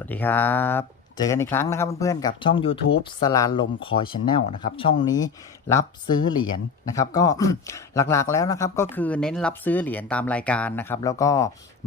วัสดีครับ เจอกันอีกครั้งนะครับเพื่อนๆกับช่อง YouTube สลาลมคอยช n แนลนะครับ ช่องนี้รับซื้อเหรียญนะครับ ก็หลักๆแล้วนะครับก็คือเน้นรับซื้อเหรียญตามรายการนะครับ แล้วก็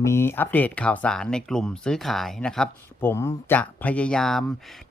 มีอัปเดตข่าวสารในกลุ่มซื้อขายนะครับ ผมจะพยายาม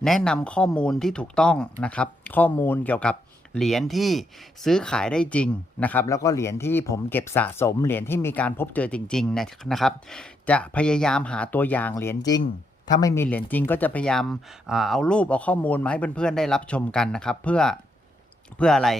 แนะนำข้อมูลที่ถูกต้องนะครับ ข้อมูลเกี่ยวกับเหรียญที่ซื้อขายได้จริงนะครับ แล้วก็เหรียญที่ผมเก็บสะสมเหรียญที่มีการพบเจอจริง ๆนะครับ จะพยายามหาตัวอย่างเหรียญจริง ถ้าไม่มีเหรียญจริงก็จะพยายามเอารูปเอาข้อมูลมาให้เพื่อนๆได้รับชมกันนะครับ เพื่อเพื่ออะไร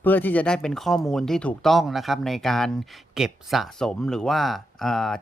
เพื่อที่จะได้เป็นข้อมูลที่ถูกต้องนะครับ ในการเก็บสะสมหรือว่า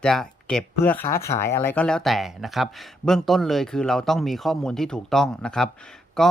จะเก็บเพื่อค้าขายอะไรก็แล้วแต่นะครับ เบื้องต้นเลยคือเราต้องมีข้อมูลที่ถูกต้องนะครับ ก็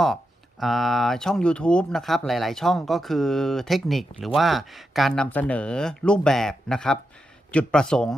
ช่อง YouTube นะครับ หลาย ๆ ช่องก็คือเทคนิคหรือว่าการนำเสนอรูปแบบนะครับ จุดประสงค์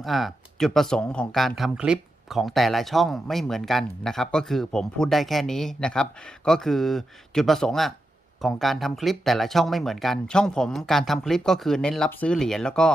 จุดประสงค์ของการทำคลิป ของแต่ละช่องไม่เหมือนกันนะครับ ก็คือผมพูดได้แค่นี้นะครับ ก็คือจุดประสงค์อะของการทำคลิปแต่ละช่องไม่เหมือนกัน ช่องผมการทำคลิปก็คือเน้นรับซื้อเหรียญแล้วก็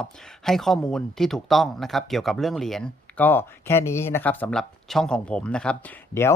ให้ข้อมูลที่ถูกต้องนะครับ เกี่ยวกับเรื่องเหรียญก็แค่นี้นะครับสำหรับช่องของผมนะครับ เดี๋ยว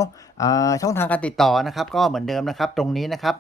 ช่องทางการติดต่อนะครับ ก็เหมือนเดิมนะครับตรงนี้นะครับ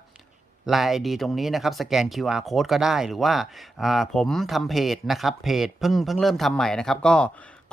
ไลน์ ID ตรงนี้นะครับ สแกน QR code ก็ได้หรือว่าอ่าผมทำเพจนะครับเพจเพิ่งเพิ่งเริ่มทำใหม่นะครับ ก็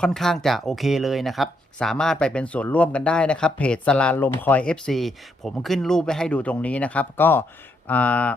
ค่อนข้างจะโอเคเลยนะครับ สามารถไปเป็นส่วนร่วมกันได้นะครับ เพจสลาลมคอย FC ผมขึ้นรูปไว้ให้ดูตรงนี้นะครับ ก็อ่า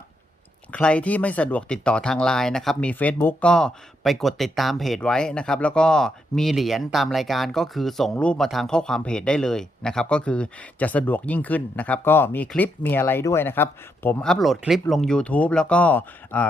ใครที่ไม่สะดวกติดต่อทางไลน์นะครับ มี Facebook ก็ไปกดติดตามเพจไว้นะครับ แล้วก็มีเหรียญตามรายการก็คือส่งรูปมาทางข้อความเพจได้เลยนะครับ ก็คือจะสะดวกยิ่งขึ้นนะครับ ก็มีคลิปมีอะไรด้วยนะครับ ผมอัปโหลดคลิปลง YouTube แล้วก็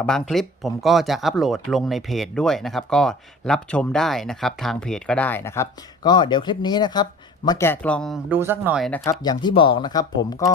บางคลิปผมก็จะอัปโหลดลงในเพจด้วยนะครับ ก็รับชมได้นะครับทางเพจก็ได้นะครับ ก็เดี๋ยวคลิปนี้นะครับ มาแกะกล่องดูสักหน่อยนะครับ อย่างที่บอกนะครับ ผมก็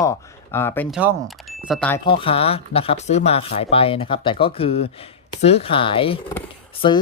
เป็นช่อง สไตล์พ่อค้านะครับซื้อมาขายไปนะครับ แต่ก็คือซื้อขายซื้อ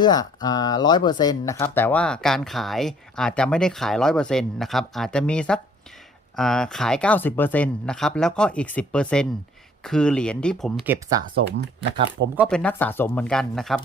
ร้อยเปอร์เซ็นต์นะครับ แต่ว่าการขายอาจจะไม่ได้ขายร้อยเปอร์เซ็นต์นะครับ อาจจะมีสักอ่าขาย 90%นะครับ แล้วก็อีก 10%คือเหรียญที่ผมเก็บสะสมนะครับ ผมก็เป็นนักสะสมเหมือนกันนะครับ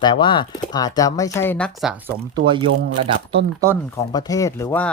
แต่ว่าอาจจะไม่ใช่นักสะสมตัวยงระดับต้นๆของประเทศหรือว่า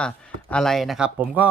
อะไรนะครับ ผมก็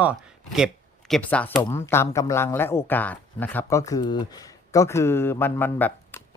เก็บ ก็บสะสมตามกำลังและโอกาสนะครับก็คือก็คือมันมันแบบ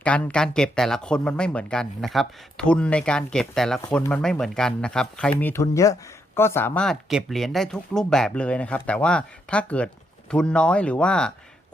การการเก็บแต่ละคนมันไม่เหมือนกันนะครับ ทุนในการเก็บแต่ละคนมันไม่เหมือนกันนะครับ ใครมีทุนเยอะก็สามารถเก็บเหรียญได้ทุกรูปแบบเลยนะครับ แต่ว่าถ้าเกิดทุนน้อยหรือว่า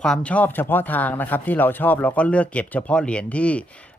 ความชอบเฉพาะทางนะครับ ที่เราชอบเราก็เลือกเก็บเฉพาะเหรียญที่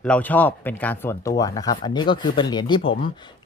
เราชอบเป็นการส่วนตัวนะครับ อันนี้ก็คือเป็นเหรียญที่ผม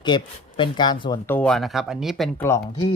เก็บเป็นการส่วนตัวนะครับ อันนี้เป็นกล่องที่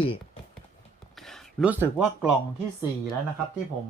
รู้สึกว่ากล่องที่สี่แล้วนะครับ ที่ผม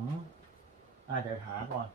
อ่าเดี๋ยวหาก่อน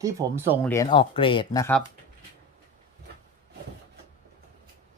ที่ผมส่งเหรียญออกเกรดนะครับ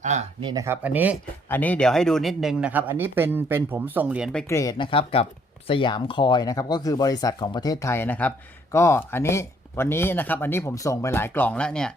อ่านี่นะครับ อันนี้อันนี้เดี๋ยวให้ดูนิดนึงนะครับ อันนี้เป็นเป็นผมส่งเหรียญไปเกรดนะครับ กับสยามคอยนะครับ ก็คือบริษัทของประเทศไทยนะครับ ก็อันนี้วันนี้นะครับ อันนี้ผมส่งไปหลายกล่องแล้วเนี่ย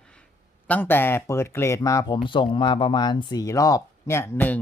ตั้งแต่เปิดเกรดมาผมส่งมาประมาณ 4 รอบเนี่ยหนึ่ง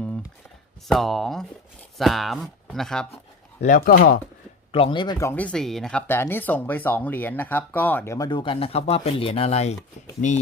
สอง สามนะครับ แล้วก็กล่องนี้เป็นกล่องที่ 4 นะครับ แต่อันนี้ส่งไป 2 เหรียญนะครับ ก็เดี๋ยวมาดูกันนะครับว่าเป็นเหรียญอะไร นี่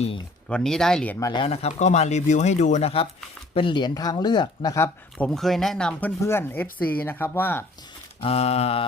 วันนี้ได้เหรียญมาแล้วนะครับ ก็มารีวิวให้ดูนะครับ เป็นเหรียญทางเลือกนะครับ ผมเคยแนะนำเพื่อนๆ FC นะครับว่าอ่า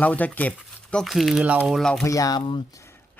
เราจะเก็บก็คือเราเราพยายาม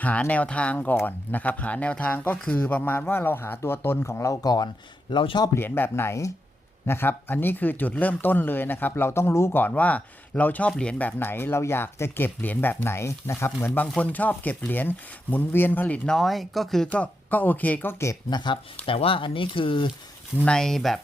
หาแนวทางก่อนนะครับ หาแนวทางก็คือประมาณว่าเราหาตัวตนของเราก่อน เราชอบเหรียญแบบไหน นะครับ อันนี้คือจุดเริ่มต้นเลยนะครับ เราต้องรู้ก่อนว่าเราชอบเหรียญแบบไหน เราอยากจะเก็บเหรียญแบบไหนนะครับ เหมือนบางคนชอบเก็บเหรียญหมุนเวียนผลิตน้อย ก็คือก็ก็โอเคก็เก็บนะครับ แต่ว่าอันนี้คือในแบบ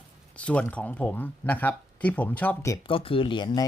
ส่วนของผมนะครับ ที่ผมชอบเก็บก็คือเหรียญใน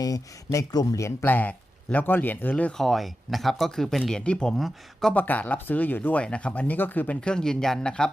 ในกลุ่มเหรียญแปลกแล้วก็เหรียญเออร์เลอร์คอยนะครับก็คือเป็นเหรียญที่ผมก็ประกาศรับซื้ออยู่ด้วยนะครับ อันนี้ก็คือเป็นเครื่องยืนยันนะครับ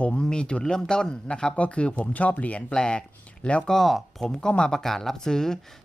ผมมีจุดเริ่มต้นนะครับ ก็คือผมชอบเหรียญแปลก แล้วก็ผมก็มาประกาศรับซื้อ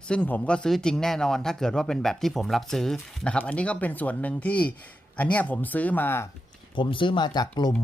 ซึ่งผมก็ซื้อจริงแน่นอน ถ้าเกิดว่าเป็นแบบที่ผมรับซื้อนะครับ อันนี้ก็เป็นส่วนหนึ่งที่อันเนี้ยผมซื้อมา ผมซื้อมาจากกลุ่ม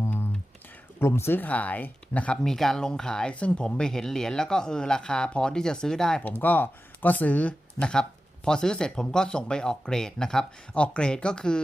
กลุ่มซื้อขายนะครับ มีการลงขาย ซึ่งผมไปเห็นเหรียญแล้วก็เออราคาพอที่จะซื้อได้ ผมก็ก็ซื้อนะครับ พอซื้อเสร็จผมก็ส่งไปออกเกรดนะครับ ออกเกรดก็คือ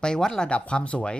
ไปวัดระดับความสวย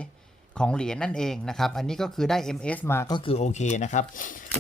ของเหรียญนั่นเองนะครับ อันนี้ก็คือได้ MS มาก็คือโอเคนะครับ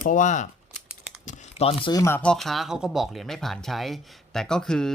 เพราะว่า ตอนซื้อมาพ่อค้าเขาก็บอกเหรียญไม่ผ่านใช้ แต่ก็คือ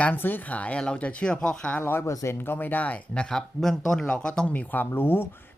การซื้อขายเราจะเชื่อพ่อค้าร้อยเปอร์เซ็นก็ไม่ได้นะครับ เบื้องต้นเราก็ต้องมีความรู้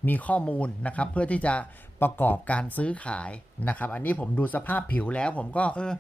มีข้อมูลนะครับ เพื่อที่จะประกอบการซื้อขายนะครับ อันนี้ผมดูสภาพผิวแล้วผมก็เออ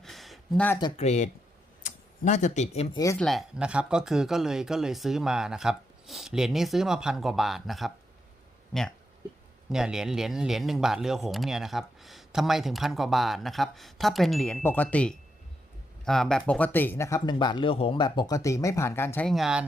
น่าจะเกรด น่าจะติด MS แหละนะครับ ก็คือก็เลยก็เลยซื้อมานะครับ เหรียญนี้ซื้อมาพันกว่าบาทนะครับ เนี่ย เนี่ยเหรียญเหรียญเหรียญหนึ่งบาทเรือหงส์เนี่ยนะครับทำไมถึงพันกว่าบาทนะครับ ถ้าเป็นเหรียญปกติแบบปกตินะครับหนึ่งบาทเรือหงส์แบบปกติไม่ผ่านการใช้งาน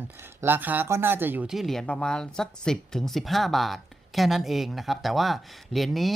ราคาก็น่าจะอยู่ที่เหรียญประมาณสัก 10ถึง15 บาท แค่นั้นเองนะครับ แต่ว่าเหรียญนี้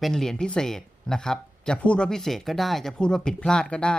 เป็นเหรียญพิเศษนะครับ จะพูดว่าพิเศษก็ได้ จะพูดว่าผิดพลาดก็ได้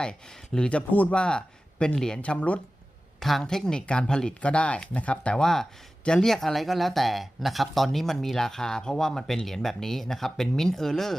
หรือจะพูดว่าเป็นเหรียญชำรุดทางเทคนิคการผลิตก็ได้นะครับ แต่ว่า จะเรียกอะไรก็แล้วแต่นะครับตอนนี้มันมีราคาเพราะว่ามันเป็นเหรียญแบบนี้นะครับเป็น mint error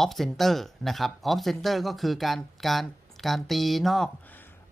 off center นะครับ off center ก็คือการการการตีนอก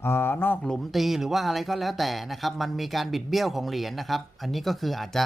เออนอกหลุมตีหรือว่าอะไรก็แล้วแต่นะครับ มันมีการบิดเบี้ยวของเหรียญนะครับ อันนี้ก็คืออาจจะ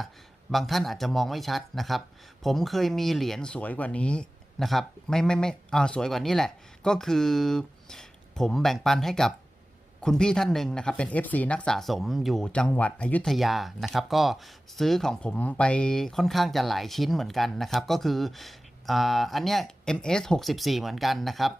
บางท่านอาจจะมองไม่ชัดนะครับ ผมเคยมีเหรียญสวยกว่านี้นะครับ ไม่ไม่ไม่อ่าสวยกว่านี้แหละ ก็คือ ผมแบ่งปันให้กับ คุณพี่ท่านหนึ่งนะครับเป็น FC นักสะสมอยู่จังหวัดอยุธยานะครับ ก็ซื้อของผมไปค่อนข้างจะหลายชิ้นเหมือนกันนะครับ ก็คืออันเนี้ย MS 64 เหมือนกันนะครับ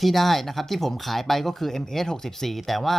ที่ได้นะครับที่ผมขายไปก็คือ MS 64 แต่ว่า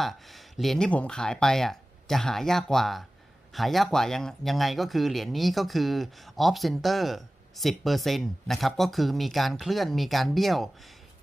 เหรียญที่ผมขายไปอะจะหายากกว่า หายากกว่ายังยังไงก็คือเหรียญนี้ก็คือ off center 10%นะครับก็คือมีการเคลื่อนมีการเบี้ยว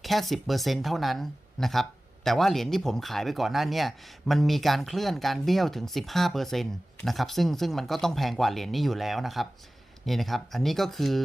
แค่ 10%เท่านั้นนะครับ แต่ว่าเหรียญที่ผมขายไปก่อนหน้านี้มันมีการเคลื่อนการเบี้ยวถึง 15%นะครับซึ่งซึ่งมันก็ต้องแพงกว่าเหรียญนี้อยู่แล้วนะครับนี่นะครับอันนี้ก็คือ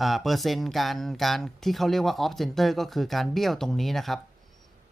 อเปอร์เซ็นต์การการที่เขาเรียกว่า off center ก็คือการเบี้ยวตรงนี้นะครับ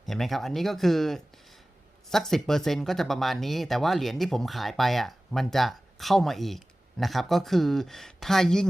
เห็นไหมครับ อันนี้ก็คือสัก 10%ก็จะประมาณนี้ แต่ว่าเหรียญที่ผมขายไปอะมันจะเข้ามาอีกนะครับ ก็คือถ้ายิ่ง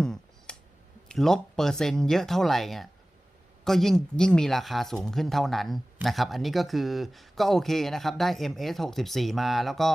ลบเปอร์เซ็นต์เยอะเท่าไหร่เนี่ย ก็ยิ่งยิ่งมีราคาสูงขึ้นเท่านั้นนะครับ อันนี้ก็คือก็โอเคนะครับ ได้ MS 64 มาแล้วก็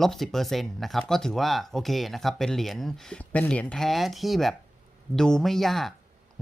ลบ 10%นะครับ ก็ถือว่าโอเคนะครับ เป็นเหรียญเป็นเหรียญแท้ที่แบบดูไม่ยาก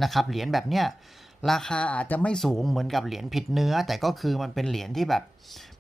นะครับ เหรียญแบบเนี้ยราคาอาจจะไม่สูงเหมือนกับเหรียญผิดเนื้อ แต่ก็คือมันเป็นเหรียญที่แบบ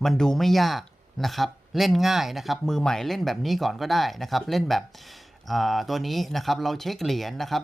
มันดูไม่ยากนะครับ เล่นง่ายนะครับ มือใหม่เล่นแบบนี้ก่อนก็ได้นะครับ เล่นแบบตัวนี้นะครับ เราเช็คเหรียญนะครับ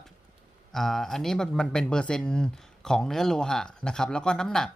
ออันนี้มันมันเป็นเปอร์เซ็นต์ ของเนื้อโลหะนะครับแล้วก็น้ำหนัก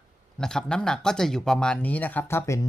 นะครับน้ำหนักก็จะอยู่ประมาณนี้นะครับถ้าเป็น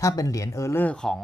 ถ้าเป็นเหรียญเออร์เลอร์ของ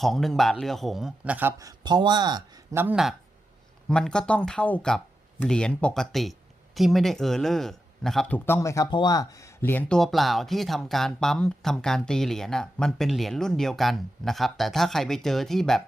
ของหนึ่งบาทเรือหงนะครับเพราะว่าน้ำหนักมันก็ต้องเท่ากับเหรียญปกติที่ไม่ได้เออร์เลอร์นะครับถูกต้องไหมครับ เพราะว่าเหรียญตัวเปล่าที่ทำการปั๊มทำการตีเหรียญอะมันเป็นเหรียญรุ่นเดียวกันนะครับแต่ถ้าใครไปเจอที่แบบ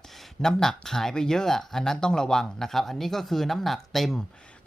น้ำหนักหายไปเยอะอะอันนั้นต้องระวังนะครับอันนี้ก็คือน้ำหนักเต็ม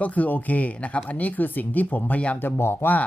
ก็คือโอเคนะครับ อันนี้คือสิ่งที่ผมพยายามจะบอกว่า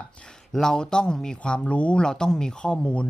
เราต้องมีความรู้เราต้องมีข้อมูล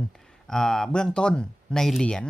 เบื้องต้นในเหรียญ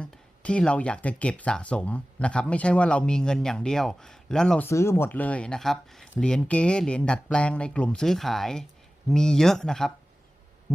ที่เราอยากจะเก็บสะสมนะครับ ไม่ใช่ว่าเรามีเงินอย่างเดียว แล้วเราซื้อหมดเลยนะครับ เหรียญเก๊เหรียญดัดแปลงในกลุ่มซื้อขาย มีเยอะนะครับ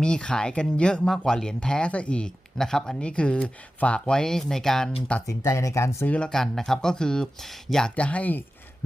มีขายกันเยอะมากกว่าเหรียญแท้ซะอีกนะครับ อันนี้คือฝากไว้ในการตัดสินใจในการซื้อแล้วกันนะครับ ก็คืออยากจะให้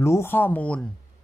รู้ข้อมูล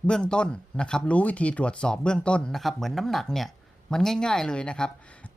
เบื้องต้นนะครับ รู้วิธีตรวจสอบเบื้องต้นนะครับ เหมือนน้ำหนักเนี่ยมันง่าย ๆเลยนะครับ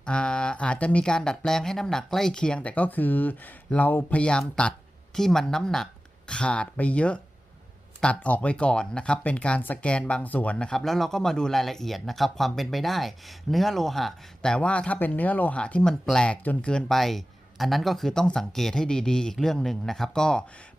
อาอาจจะมีการดัดแปลงให้น้ำหนักใกล้เคียง แต่ก็คือ เราพยายามตัดที่มันน้ำหนักขาดไปเยอะตัดออกไปก่อนนะครับ เป็นการสแกนบางส่วนนะครับ แล้วเราก็มาดูรายละเอียดนะครับ ความเป็นไปได้ เนื้อโลหะ แต่ว่าถ้าเป็นเนื้อโลหะที่มันแปลกจนเกินไป อันนั้นก็คือต้องสังเกตให้ดีๆ อีกเรื่องหนึ่งนะครับ ก็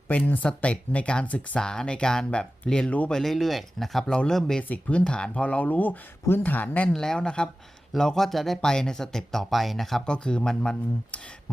เป็นสเต็ปในการศึกษาในการแบบเรียนรู้ไปเรื่อยๆนะครับเราเริ่มเบสิกพื้นฐาน พอเรารู้พื้นฐานแน่นแล้วนะครับเราก็จะได้ไปในสเต็ปต่อไปนะครับ ก็คือมันมัน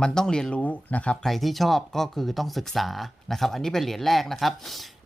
มันต้องเรียนรู้นะครับ ใครที่ชอบก็คือต้องศึกษานะครับ อันนี้เป็นเหรียญแรกนะครับ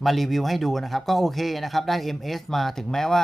มารีวิวให้ดูนะครับ ก็โอเคนะครับ ได้ MS มาถึงแม้ว่า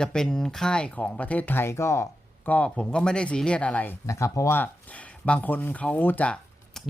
จะเป็นค่ายของประเทศไทยก็ก็ผมก็ไม่ได้ซีเรียสอะไรนะครับ เพราะว่าบางคนเขาจะ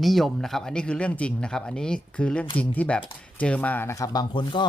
นิยมนะครับ อันนี้คือเรื่องจริงนะครับ อันนี้คือเรื่องจริงที่แบบเจอมานะครับ บางคนก็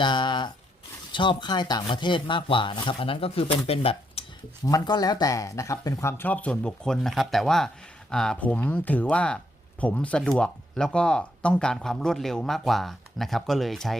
จะชอบค่ายต่างประเทศมากกว่านะครับ อันนั้นก็คือเป็นเป็นแบบมันก็แล้วแต่นะครับ เป็นความชอบส่วนบุคคลนะครับ แต่ว่าผมถือว่าผมสะดวกแล้วก็ต้องการความรวดเร็วมากกว่านะครับ ก็เลยใช้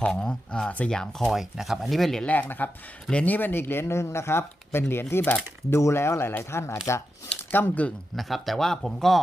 ของอสยามคอยนะครับ อันนี้เป็นเหรียญแรกนะครับ เหรียญนี้เป็นอีกเหรียญหนึ่งนะครับ เป็นเหรียญที่แบบดูแล้วหลาย ๆ ท่านอาจจะก้ากึ่งนะครับ แต่ว่าผมก็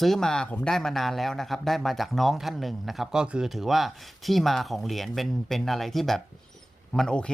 ซื้อมาผมได้มานานแล้วนะครับ ได้มาจากน้องท่านหนึ่งนะครับ ก็คือถือว่าที่มาของเหรียญเป็นเป็นอะไรที่แบบมันโอเค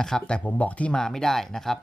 นะครับ แต่ผมบอกที่มาไม่ได้นะครับ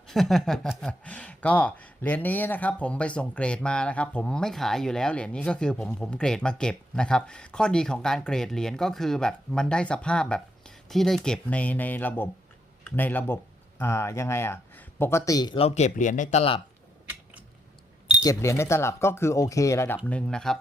ก็เหรียญนี้นะครับผมไปส่งเกรดมานะครับ ผมไม่ขายอยู่แล้วเหรียญนี้ก็คือผมผมเกรดมาเก็บนะครับ ข้อดีของการเกรดเหรียญก็คือแบบมันได้สภาพแบบที่ได้เก็บในในระบบในระบบอ่ายังไงอะปกติเราเก็บเหรียญในตลับ เก็บเหรียญในตลับก็คือโอเคระดับหนึ่งนะครับ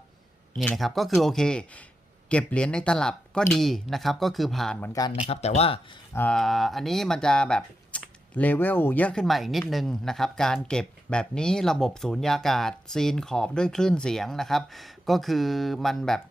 นี่นะครับก็คือโอเคเก็บเหรียญในตลับก็ดีนะครับก็คือผ่านเหมือนกันนะครับ แต่ว่าอ่าอันนี้มันจะแบบเลเวลเยอะขึ้นมาอีกนิดนึงนะครับ การเก็บแบบนี้ระบบสูญญากาศซีนขอบด้วยคลื่นเสียงนะครับ ก็คือมันแบบ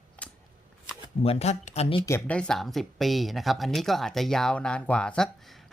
เหมือนถ้าอันนี้เก็บได้ 30 ปีนะครับ อันนี้ก็อาจจะยาวนานกว่าสัก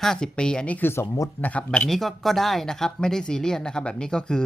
50 ปี อันนี้คือสมมุตินะครับ แบบนี้ก็ก็ได้นะครับ ไม่ได้ซีเรียสนะครับ แบบนี้ก็คือ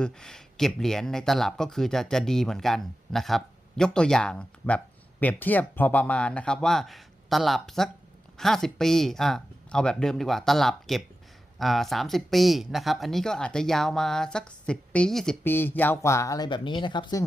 เก็บเหรียญในตลับก็คือจะจะดีเหมือนกันนะครับ ยกตัวอย่างแบบเปรียบเทียบพอประมาณนะครับว่าตลับสัก 50 ปีอะเอาแบบเดิมดีกว่า ตลับเก็บอ่า30ปีนะครับ อันนี้ก็อาจจะยาวมาสัก 10 ปี 20 ปี ยาวกว่าอะไรแบบนี้นะครับ ซึ่ง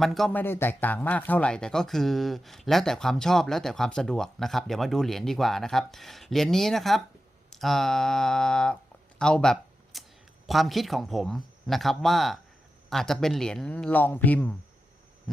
มันก็ไม่ได้แตกต่างมากเท่าไหร่ แต่ก็คือ แล้วแต่ความชอบแล้วแต่ความสะดวกนะครับ เดี๋ยวมาดูเหรียญดีกว่านะครับ เหรียญนี้นะครับ เอาแบบความคิดของผมนะครับว่าอาจจะเป็นเหรียญลองพิมพ์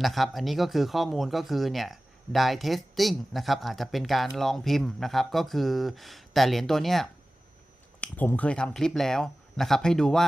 นะครับ อันนี้ก็คือข้อมูลก็คือเนี่ย die testing นะครับอาจจะเป็นการลองพิมพ์นะครับก็คือแต่เหรียญตัวเนี้ยผมเคยทำคลิปแล้วนะครับให้ดูว่า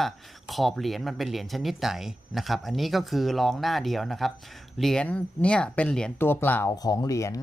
ขอบเหรียญมันเป็นเหรียญชนิดไหนนะครับ อันนี้ก็คือลองหน้าเดียวนะครับ เหรียญเนี่ยเป็นเหรียญตัวเปล่าของเหรียญ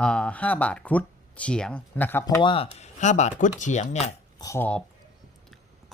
อ่าบาทครุฑเฉียงนะครับ เพราะว่า 5บาทครุฑเฉียงเนี่ยขอบ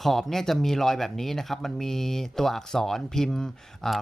ขอบเนี่ยจะมีรอยแบบนี้นะครับ มันมีตัวอักษรพิมพ์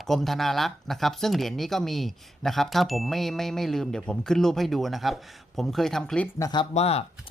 กรมธนารักษ์นะครับ ซึ่งเหรียญนี้ก็มีนะครับ ถ้าผมไม่ไม่ไม่ลืมเดี๋ยวผมขึ้นรูปให้ดูนะครับ ผมเคยทำคลิปนะครับว่า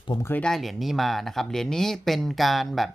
ผมเคยได้เหรียญนี้มานะครับ เหรียญนี้เป็นการแบบ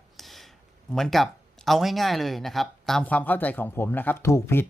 เหมือนกับเอาง่ายๆเลยนะครับ ตามความเข้าใจของผมนะครับ ถูกผิด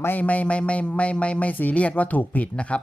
ไม่ไม่ไม่ไม่ไม่ไม่ไม่ซีเรียสว่าถูกผิดนะครับ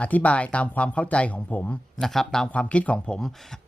อธิบายตามความเข้าใจของผมนะครับ ตามความคิดของผม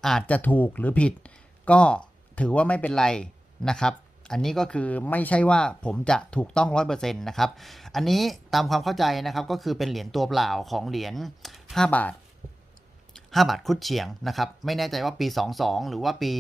อาจจะถูกหรือผิด ก็ถือว่าไม่เป็นไรนะครับ อันนี้ก็คือไม่ใช่ว่าผมจะถูกต้องร้อยเปอร์เซ็นต์นะครับ อันนี้ตามความเข้าใจนะครับก็คือเป็นเหรียญตัวเปล่าของเหรียญ5บาท 5 บาทคุดเฉียงนะครับ ไม่แน่ใจว่าปี 22 หรือว่าปี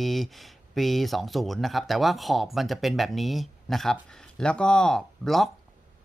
ปี 20 นะครับ แต่ว่าขอบมันจะเป็นแบบนี้นะครับ แล้วก็บล็อก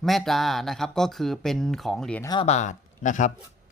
แม่ตรานะครับ ก็คือเป็นของเหรียญ5บาทนะครับ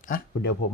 อะเดี๋ยวผม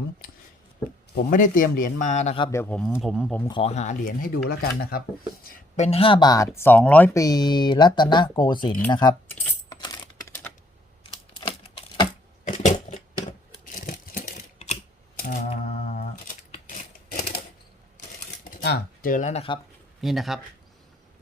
ผมไม่ได้เตรียมเหรียญมานะครับ เดี๋ยวผมผมผมขอหาเหรียญให้ดูแล้วกันนะครับ เป็น5บาท200ปี รัตนโกสินทร์นะครับอ่าอ่าเจอแล้วนะครับ นี่นะครับ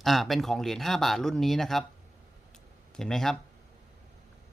อ่า เป็นของเหรียญ5บาทรุ่นนี้นะครับ เห็นไหมครับ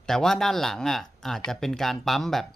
แต่ว่าด้านหลังอะ อาจจะเป็นการปั๊มแบบ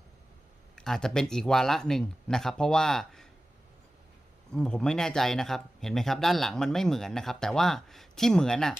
อาจจะเป็นอีกวาระหนึ่งนะครับ เพราะว่า ผมไม่แน่ใจนะครับ เห็นไหมครับ ด้านหลังมันไม่เหมือนนะครับ แต่ว่าที่เหมือนอะ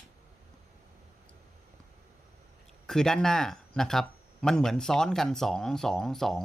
คือด้านหน้านะครับ มันเหมือนซ้อนกันสองสองสอง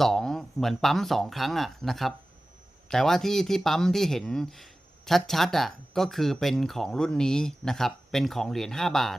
สองเหมือนปั๊มสองครั้งอะนะครับ แต่ว่าที่ที่ปั๊มที่เห็นชัดๆอะก็คือเป็นของรุ่นนี้นะครับ เป็นของเหรียญ5บาท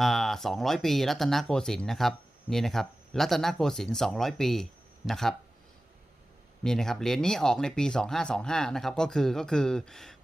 อ่า200ปีรัตนโกสินทร์นะครับ นี่นะครับ รัตนโกสินทร์200 ปีนะครับนี่นะครับเหรียญนี้ออกในปี 2525 นะครับ ก็คือก็คือ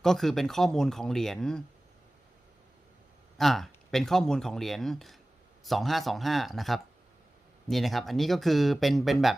ก็คือเป็นข้อมูลของเหรียญอ่าเป็นข้อมูลของเหรียญ 2525 นะครับนี่นะครับ อันนี้ก็คือเป็นเป็นแบบ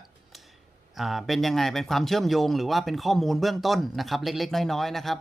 อ่าเป็นยังไงเป็นความเชื่อมโยง หรือว่าเป็นข้อมูลเบื้องต้นนะครับ เล็ก ๆ น้อยๆนะครับ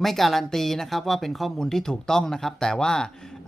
ไม่การันตีนะครับว่าเป็นข้อมูลที่ถูกต้องนะครับ แต่ว่า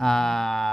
อ่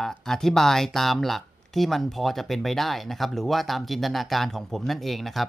าอธิบายตามหลัก ที่มันพอจะเป็นไปได้นะครับ หรือว่าตามจินตนาการของผมนั่นเองนะครับ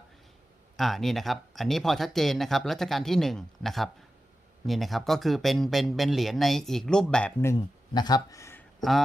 อ่านี่นะครับ อันนี้พอชัดเจนนะครับรัชกาลที่1นงนะครับนี่นะครับก็คือเป็นเป็นเป็นเหรียญในอีกรูปแบบหนึ่งนะครับอ่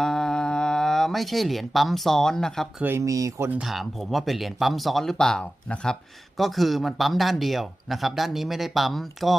าไม่ใช่เหรียญปั๊มซ้อนนะครับ เคยมีคนถามผมว่าเป็นเหรียญปั๊มซ้อนหรือเปล่านะครับ ก็คือมันปั๊มด้านเดียวนะครับ ด้านนี้ไม่ได้ปั๊มก็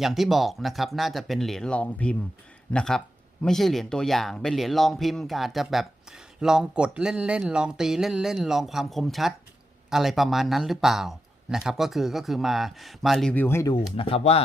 อย่างที่บอกนะครับ น่าจะเป็นเหรียญลองพิมพ์นะครับ ไม่ใช่เหรียญตัวอย่าง เป็นเหรียญลองพิมพ์อาจจะแบบ ลองกดเล่นๆลองตีเล่นๆลองความคมชัดอะไรประมาณนั้นหรือเปล่านะครับ ก็คือก็คือมามารีวิวให้ดูนะครับว่า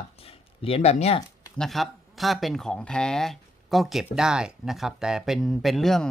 เหรียญแบบเนี้ยนะครับถ้าเป็นของแท้ก็เก็บได้นะครับ แต่เป็นเป็นเรื่อง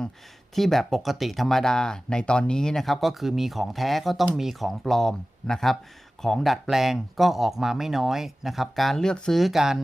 ที่แบบปกติธรรมดาในตอนนี้นะครับ ก็คือมีของแท้ก็ต้องมีของปลอมนะครับ ของดัดแปลงก็ออกมาไม่น้อยนะครับ การเลือกซื้อการ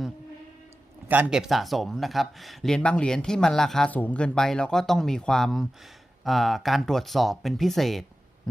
การเก็บสะสมนะครับ เหรียญบางเหรียญที่มันราคาสูงเกินไป เราก็ต้องมีความการตรวจสอบเป็นพิเศษ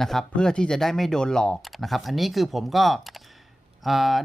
นะครับ เพื่อที่จะได้ไม่โดนหลอกนะครับ อันนี้คือผมก็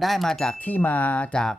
ได้มาจากที่มาจาก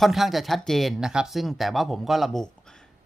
ค่อนข้างจะชัดเจนนะครับ ซึ่งแต่ว่าผมก็ระบุ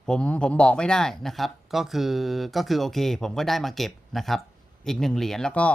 ผมผมบอกไม่ได้นะครับ ก็คือก็คือโอเค ผมก็ได้มาเก็บนะครับ อีกหนึ่งเหรียญแล้วก็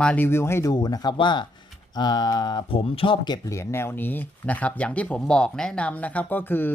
มารีวิวให้ดูนะครับว่า ผมชอบเก็บเหรียญแนวนี้นะครับ อย่างที่ผมบอกแนะนำนะครับก็คือ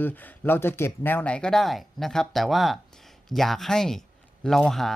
เราจะเก็บแนวไหนก็ได้นะครับ แต่ว่าอยากให้เราหา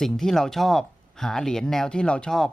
สิ่งที่เราชอบหาเหรียญแนวที่เราชอบ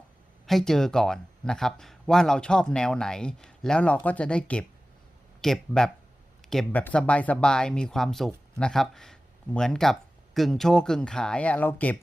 ให้เจอก่อนนะครับ ว่าเราชอบแนวไหน แล้วเราก็จะได้เก็บเก็บแบบเก็บแบบสบายๆมีความสุขนะครับ เหมือนกับกึ่งโชว์กึ่งขายอะ่ะเราเก็บ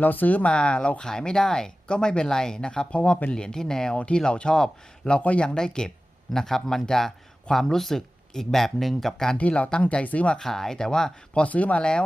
เราซื้อมาเราขายไม่ได้ก็ไม่เป็นไรนะครับ เพราะว่าเป็นเหรียญที่แนวที่เราชอบ เราก็ยังได้เก็บนะครับ มันจะความรู้สึกอีกแบบหนึ่งกับการที่เราตั้งใจซื้อมาขาย แต่ว่าพอซื้อมาแล้ว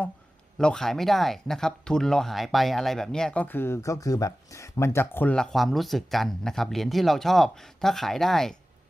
เราขายไม่ได้นะครับ ทุนเราหายไปอะไรแบบนี้ก็คือก็คือแบบมันจะคนละความรู้สึกกันนะครับเหรียญที่เราชอบ ถ้าขายได้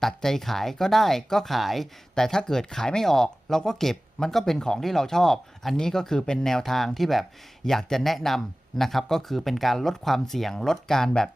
ตัดใจขายก็ได้ก็ขาย แต่ถ้าเกิดขายไม่ออก เราก็เก็บมันก็เป็นของที่เราชอบ อันนี้ก็คือเป็นแนวทางที่แบบอยากจะแนะนำ นะครับก็คือเป็นการลดความเสี่ยงลดการแบบ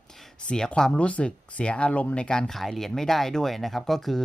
เสียความรู้สึกเสียอารมณ์ในการขายเหรียญไม่ได้ด้วยนะครับ ก็คือ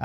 เ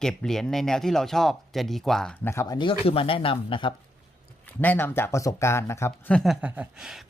เก็บเหรียญในแนวที่เราชอบจะดีกว่านะครับ อันนี้ก็คือมาแนะนำนะครับ แนะนำจากประสบการณ์นะครับ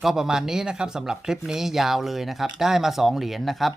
ก็ประมาณนี้นะครับสำหรับคลิปนี้ยาวเลยนะครับ ได้มา 2 เหรียญนะครับ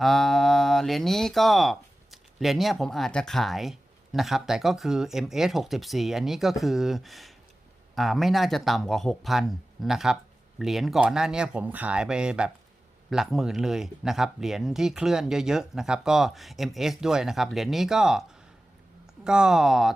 เเหรียญนี้ก็เหรียญเนี้ยผมอาจจะขายนะครับ แต่ก็คือ MS 64 อันนี้ก็คืออไม่น่าจะต่ำกว่า 6,000 นะครับ เหรียญก่อนหน้านี้ผมขายไปแบบหลักหมื่นเลยนะครับ เหรียญที่เคลื่อนเยอะๆนะครับ ก็ MS ด้วยนะครับ เหรียญนี้ก็ก็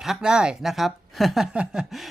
ทักได้นะครับ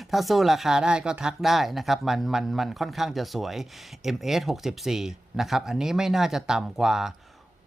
ถ้าสู้ราคาได้ก็ทักได้นะครับ มันมันมันค่อนข้างจะสวย MS 64 นะครับ อันนี้ไม่น่าจะต่ำกว่า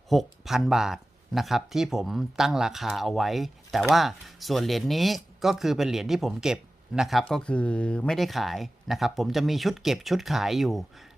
6,000 บาทนะครับ ที่ผมตั้งราคาเอาไว้ แต่ว่าส่วนเหรียญนี้ก็คือเป็นเหรียญที่ผมเก็บ นะครับก็คือไม่ได้ขายนะครับ ผมจะมีชุดเก็บชุดขายอยู่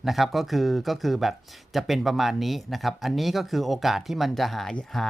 นะครับ ก็คือก็คือแบบจะเป็นประมาณนี้นะครับ อันนี้ก็คือโอกาสที่มันจะหาหา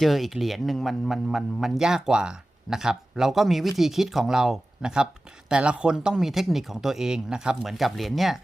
เจออีกเหรียญหนึ่งมันมันมันมันยากกว่านะครับ เราก็มีวิธีคิดของเรานะครับ แต่ละคนต้องมีเทคนิคของตัวเองนะครับ เหมือนกับเหรียญเนี่ย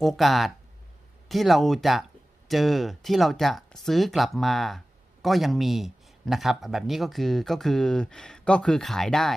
โอกาสที่เราจะเจอที่เราจะซื้อกลับมาก็ยังมีนะครับ แบบนี้ก็คือก็คือก็คือขายได้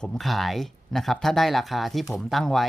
ผมขาย นะครับถ้าได้ราคาที่ผมตั้งไว้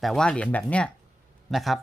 แต่ว่าเหรียญแบบเนี้ยนะครับ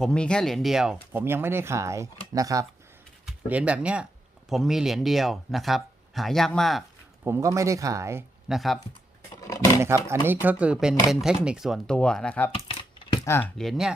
ผมมีแค่เหรียญเดียว ผมยังไม่ได้ขายนะครับเหรียญแบบเนี้ยผมมีเหรียญเดียวนะครับ หายากมาก ผมก็ไม่ได้ขายนะครับนี่นะครับอันนี้ก็คือเป็นเป็นเทคนิคส่วนตัวนะครับอะเหรียญเนี้ย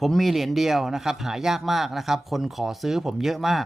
ผมมีเหรียญเดียวนะครับ หายากมากนะครับ คนขอซื้อผมเยอะมาก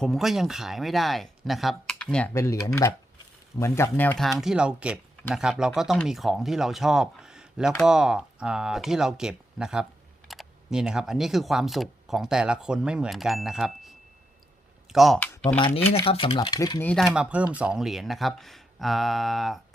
ผมก็ยังขายไม่ได้นะครับ เนี่ยเป็นเหรียญแบบเหมือนกับแนวทางที่เราเก็บ นะครับ เราก็ต้องมีของที่เราชอบ แล้วก็ที่เราเก็บนะครับนี่นะครับ อันนี้คือความสุขของแต่ละคนไม่เหมือนกันนะครับ ก็ประมาณนี้นะครับสำหรับคลิปนี้ได้มาเพิ่ม 2 เหรียญนะครับ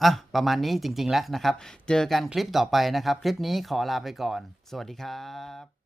อะประมาณนี้จริง ๆ แล้วนะครับ เจอกันคลิปต่อไปนะครับ คลิปนี้ขอลาไปก่อน สวัสดีครับ